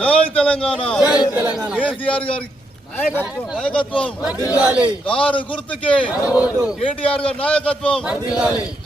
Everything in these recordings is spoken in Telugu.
జై తెలంగాణ. కేసీఆర్ గారి నాయకత్వం. కారు గుర్తుకే. కేటీఆర్ గారి నాయకత్వం.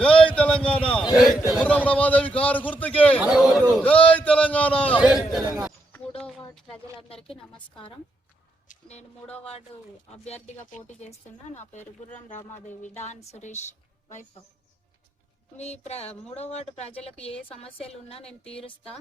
జై తెలంగాణ. గుర్రం రమాదేవి కారు గుర్తుకే. జై తెలంగాణ. మూడో వార్డు ప్రజలందరికీ నమస్కారం. నేను మూడో వార్డు అభ్యర్థిగా పోటీ చేస్తున్నా. నా పేరు గుర్రం రామాదేవి. డాన్ సురేష్ వైఫ్ మీ ప్ర మూడో వార్డు ప్రజలకు ఏ సమస్యలు ఉన్నా నేను తీరుస్తా.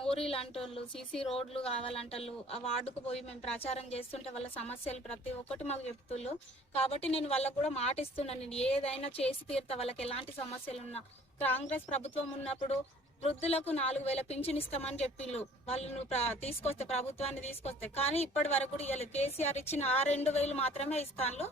మోరీలు అంటోళ్ళు సీసీ రోడ్లు కావాలంటోళ్ళు ఆ వార్డుకు పోయి మేము ప్రచారం చేస్తుంటే వాళ్ళ సమస్యలు ప్రతి ఒక్కటి మాకు చెప్తుళ్ళు. కాబట్టి నేను వాళ్ళకు కూడా మాటిస్తున్నాను నేను ఏదైనా చేసి తీరుతా వాళ్ళకి ఎలాంటి సమస్యలు ఉన్నా కాంగ్రెస్ ప్రభుత్వం ఉన్నప్పుడు వృద్ధులకు నాలుగు వేల పింఛన్ ఇస్తామని చెప్పిళ్ళు. వాళ్ళను తీసుకొస్తే ప్రభుత్వాన్ని తీసుకొస్తే. కానీ ఇప్పటి వరకు కూడా కేసీఆర్ ఇచ్చిన ఆ రెండు వేలు మాత్రమే ఇస్తాను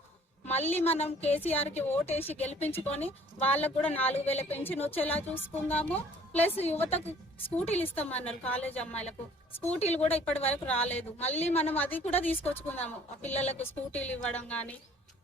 మళ్ళీ మనం కేసీఆర్కి ఓటేసి గెలిపించుకొని వాళ్ళకు కూడా నాలుగు వేల పెన్షన్ వచ్చేలా చూసుకుందాము. ప్లస్ యువతకు స్కూటీలు ఇస్తామన్నారు కాలేజ్ అమ్మాయిలకు. స్కూటీలు కూడా ఇప్పటి వరకు రాలేదు. మళ్ళీ మనం అది కూడా తీసుకొచ్చుకుందాము. ఆ పిల్లలకు స్కూటీలు ఇవ్వడం కానీ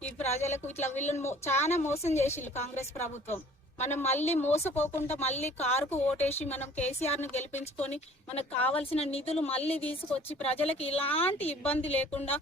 ఈ ప్రజలకు ఇట్లా వీళ్ళని చాలా మోసం చేసిండు కాంగ్రెస్ ప్రభుత్వం. మనం మళ్ళీ మోసపోకుండా మళ్ళీ కారుకు ఓటేసి మనం కేసీఆర్ను గెలిపించుకొని మనకు కావాల్సిన నిధులు మళ్ళీ తీసుకొచ్చి ప్రజలకు ఇలాంటి ఇబ్బంది లేకుండా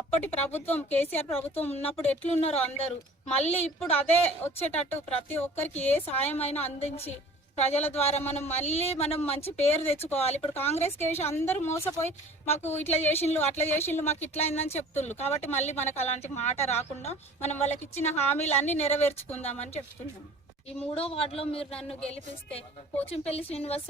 అప్పటి ప్రభుత్వం కేసీఆర్ ప్రభుత్వం ఉన్నప్పుడు ఎట్లున్నారో అందరూ. మళ్ళీ ఇప్పుడు అదే వచ్చేటట్టు ప్రతి ఒక్కరికి ఏ సాయం అయినా అందించి ప్రజల ద్వారా మనం మళ్ళీ మనం మంచి పేరు తెచ్చుకోవాలి. ఇప్పుడు కాంగ్రెస్ కేసు అందరూ మోసపోయి మాకు ఇట్లా చేసిండ్లు అట్లా చేసిండ్లు మాకు ఇట్లా అయిందని చెప్తుండ్రు. కాబట్టి మళ్ళీ మనకు అలాంటి మాట రాకుండా మనం వాళ్ళకి ఇచ్చిన హామీలన్నీ నెరవేర్చుకుందామని చెప్తున్నాం. ఈ మూడో వార్డులో మీరు నన్ను గెలిపిస్తే పోచంపల్లి శ్రీనివాస్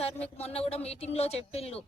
సార్ మీకు మొన్న కూడా మీటింగ్లో చెప్పిండ్లు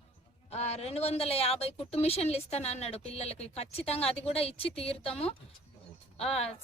రెండు వందల యాభై కుట్టు మిషన్లు ఇస్తానన్నాడు పిల్లలకి. ఖచ్చితంగా అది కూడా ఇచ్చి తీరుతాము.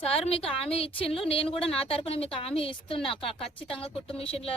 సార్ మీకు హామీ ఇచ్చిండ్లు నేను కూడా నా తరపున మీకు హామీ ఇస్తున్నా. ఖచ్చితంగా కుట్టు మిషన్ల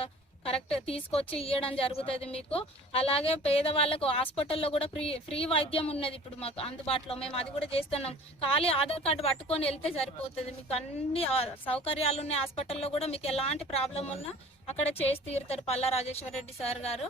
కరెక్ట్ తీసుకొచ్చి ఇవ్వడం జరుగుతుంది మీకు. అలాగే పేదవాళ్ళకు హాస్పిటల్లో కూడా ఫ్రీ ఫ్రీ వైద్యం ఉన్నది ఇప్పుడు మాకు అందుబాటులో. మేము అది కూడా చేస్తున్నాం. ఖాళీ ఆధార్ కార్డు పట్టుకొని వెళ్తే సరిపోతుంది. మీకు అన్ని సౌకర్యాలు ఉన్నాయి హాస్పిటల్లో కూడా. మీకు ఎలాంటి ప్రాబ్లం ఉన్నా అక్కడ చేసి తీరుతారు పల్లా రాజేశ్వర రెడ్డి సార్ గారు.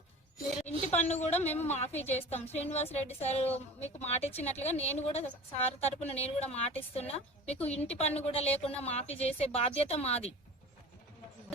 ఇంటి పన్ను కూడా మేము మాఫీ చేస్తాం. శ్రీనివాస్ రెడ్డి సార్ మీకు మాట ఇచ్చినట్లుగా నేను కూడా సార్ తరపున నేను కూడా మాట ఇస్తున్నా. మీకు ఇంటి పన్ను కూడా లేకుండా మాఫీ చేసే బాధ్యత మాది.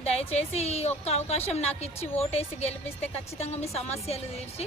దయచేసి ఈ ఒక్క అవకాశం నాకు ఇచ్చి ఓటేసి గెలిపిస్తే ఖచ్చితంగా మీ సమస్యలు తీర్చి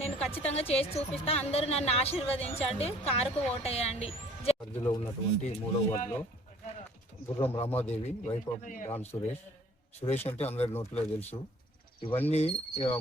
నేను ఖచ్చితంగా చేసి చూపిస్తా. అందరూ నన్ను ఆశీర్వదించండి. కారుకు ఓటేయండి. పరిధిలో ఉన్నటువంటి మూడో వార్డులో Gurram Ramadevi wife of don Suresh. Suresh అంటే అందరి నోట్లో తెలుసు. ఇవన్నీ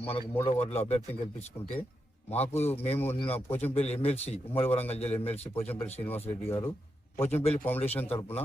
మనకు మూడో వార్డులో అభ్యర్థిని కల్పించుకుంటే మాకు మేము నిన్న పోచంపల్లి ఎమ్మెల్సీ ఉమ్మడి వరంగల్ జిల్లా ఎమ్మెల్సీ పోచంపల్లి శ్రీనివాసరెడ్డి గారు పోచంపల్లి ఫౌండేషన్ తరఫున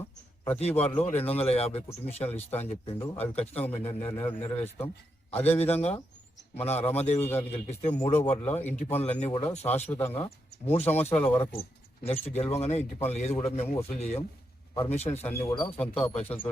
ప్రతి వార్డులో రెండు వందల యాభై కుటుంబిషన్లు ఇస్తా అని చెప్పిండు. అవి ఖచ్చితంగా మేము నెరవేరుస్తాం. అదేవిధంగా మన రమాదేవి గారిని గెలిపిస్తే మూడో వార్డులో ఇంటి పనులన్నీ కూడా శాశ్వతంగా మూడు సంవత్సరాల వరకు నెక్స్ట్ గెలవగానే ఇంటి పనులు ఏది కూడా మేము వసూలు చేయం. పర్మిషన్స్ అన్నీ కూడా సొంత పైసలతో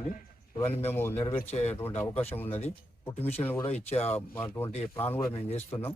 ఇవన్నీ మేము నెరవేర్చేటువంటి అవకాశం ఉన్నది. పుట్టి మిషన్లు కూడా ఇచ్చే అటువంటి ప్లాన్ కూడా మేము చేస్తున్నాం.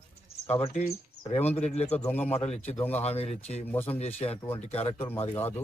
కాబట్టి రేవంత్ రెడ్డి లేక దొంగ మాటలు ఇచ్చి దొంగ హామీలు ఇచ్చి మోసం చేసే అటువంటి క్యారెక్టర్ మాది కాదు.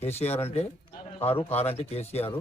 కేసీఆర్ అంటే కారు కారు అంటే కేసీఆర్.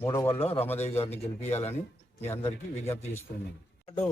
మూడో వల్ల రమాదేవి గారిని గెలిపించాలని మీ అందరికీ విజ్ఞప్తి చేస్తున్నాను అటు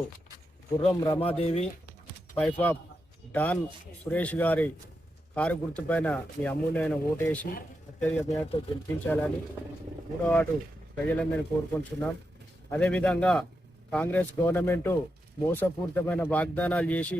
గుర్రం రమాదేవి పైఫాప్ ఆఫ్ డాన్ సురేష్ గారి కారు గుర్తుపైన మీ అమూల్యమైన ఓటేసి అత్యధిక మేరతో గెలిపించాలని మూడో వాటు ప్రజలందరినీ కోరుకుంటున్నాం. అదేవిధంగా కాంగ్రెస్ గవర్నమెంట్ మోసపూరితమైన వాగ్దానాలు చేసి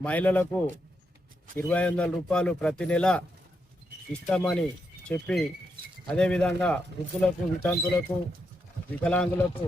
మహిళలకు ఇరవై వందల రూపాయలు ప్రతి నెల ఇస్తామని చెప్పి అదేవిధంగా వృద్ధులకు వితంతులకు వికలాంగులకు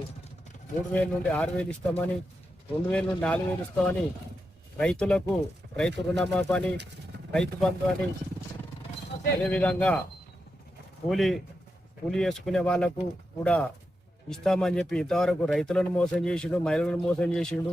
మూడు వేల నుండి ఆరు వేలు ఇస్తామని రెండు వేల నుండి నాలుగు వేలు ఇస్తామని రైతులకు రైతు రుణమాఫీ అని రైతు బంధు అని అదేవిధంగా కూలీ కూలీ చేసుకునే వాళ్ళకు కూడా ఇస్తామని చెప్పి ఇంతవరకు రైతులను మోసం చేసిండు మహిళలను మోసం చేసిండు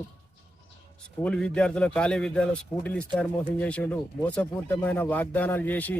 స్కూల్ విద్యార్థుల కాలేజీ విద్యార్థులు స్కూటీలు ఇస్తారని మోసం చేసిండు. మోసపూరితమైన వాగ్దానాలు చేసి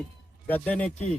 గద్దెనెక్కి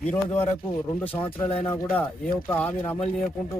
ఈ రోజు వరకు రెండు సంవత్సరాలైనా కూడా ఏ ఒక్క హామీని అమలు చేయకుంటూ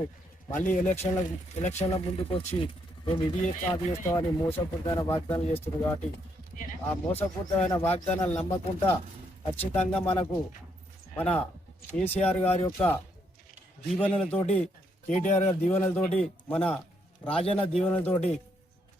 మళ్ళీ ఎలక్షన్ల ఎలక్షన్ల ముందుకు వచ్చి మేము ఇది చేస్తాం అది చేస్తామని మోసపూరితమైన వాగ్దానాలు చేస్తుంది కాబట్టి ఆ మోసపూరితమైన వాగ్దానాలు నమ్మకుండా ఖచ్చితంగా మనకు మన కేసీఆర్ గారి యొక్క దీవెనలతోటి కేటీఆర్ గారి దీవెనలతోటి మన రాజన్న దీవెనలతోటి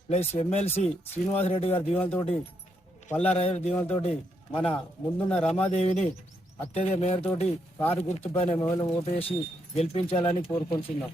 ప్లస్ ఎమ్మెల్సీ శ్రీనివాసరెడ్డి గారి దీవెనలతోటి పల్లారాయ దీవెనలతోటి మన ముందున్న రమాదేవిని అత్యధిక మేరతోటి కారు గుర్తుపైన మేము ఓటు వేసి గెలిపించాలని కోరుకుంటున్నాం.